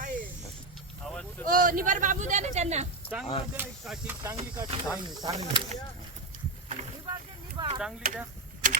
ओ निबार बाबू द्या ना त्यांना.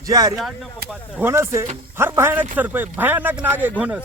जे आहे घोणस आहे. फार भयानक सर्प आहे. भयानक नाग आहे घोणस.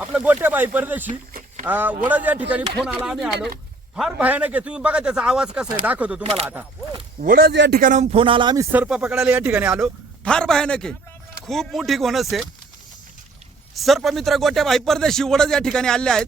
आपलं गोट्याबाई परदेशी वडद या ठिकाणी फोन आला आम्ही आलो. फार भयानक आहे. तुम्ही बघा त्याचा आवाज कसा आहे. दाखवतो तुम्हाला आता. वडद या ठिकाणी फोन आला आम्ही सर्प पकडायला या ठिकाणी आलो. फार भयानक आहे. खूप मोठी घोणस आहे. सर्पमित्र गोट्याबाई परदेशी वडद या ठिकाणी आले आहेत.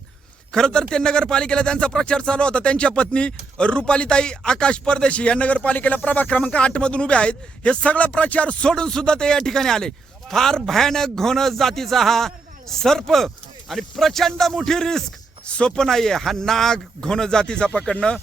खरं तर ते नगरपालिकेला त्यांचा प्रचार चालू होता. त्यांच्या पत्नी रुपालीताई आकाश परदेशी या नगरपालिकेला प्रभाग क्रमांक आठ मधून उभे आहेत. हे सगळं प्रचार सोडून सुद्धा ते या ठिकाणी आले. फार भयानक घोण जातीचा हा सर्प आणि प्रचंड मोठी रिस्क. सोपं नाहीये. हा नाग घोण जातीचा पकडणं.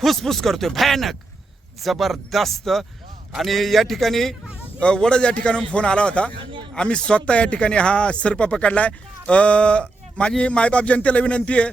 फुसफुस करतोय. भयानक. जबरदस्त. आणि या ठिकाणी वडज या ठिकाणून फोन आला होता. आम्ही स्वतः या ठिकाणी हा सर्प पकडलाय. माझी मायबाप जनतेला विनंती आहे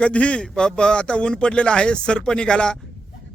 कधी ब- ब- आता ऊन पडलेलं आहे सर्प निघाला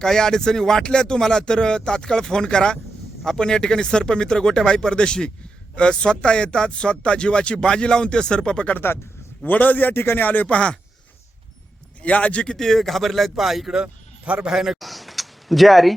काही अडचणी वाटल्या तुम्हाला तर तात्काळ फोन करा. आपण या ठिकाणी सर्प मित्र गोट्याभाई परदेशी स्वतः येतात स्वतः जीवाची बाजी लावून ते सर्प पकडतात. वडद या ठिकाणी आलोय पहा. या आजी किती घाबरल्या आहेत पहा इकडं. फार भयानक. जे आरी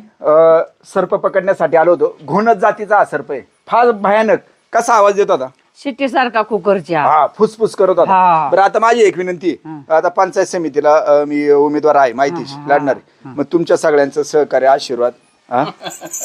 सर्प पकडण्यासाठी आलो होतो. घोणत जातीचा हा सर्प आहे. फार भयानक. कसा आवाज देतो आता? शिट्टी सारखा कुकरच्या. हा फुसफुस करत होता. हा. बरं आता माझी एक विनंती. आहे. आता पंचायत समितीला अं, मी उमेदवार आहे माहितीची लढणार आहे. मग तुमच्या सगळ्यांचं सहकार्य आशीर्वाद हा?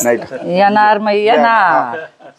नाही का? येणार मग येणार. हा.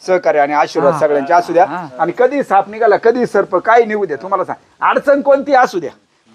सहकार्य आणि आशीर्वाद सगळ्यांचे असू द्या. आणि कधी साप निघाला कधी सर्प काही निघू द्या तुम्हाला सांग. अडचण कोणती असू द्या.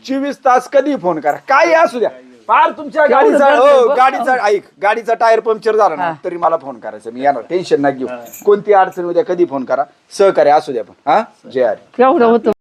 चोवीस तास कधी फोन करा. काही असू द्या. फार तुमच्या गाडीचा हो गाडीचा ऐक गाडीचा टायर पंक्चर झाला ना तरी मला फोन करायचा मी येणार. टेन्शन ना घेऊ. कोणती अडचण उद्या कधी फोन करा? सहकार्य असू द्या पण. हा? जय हरी. केवढं होतं?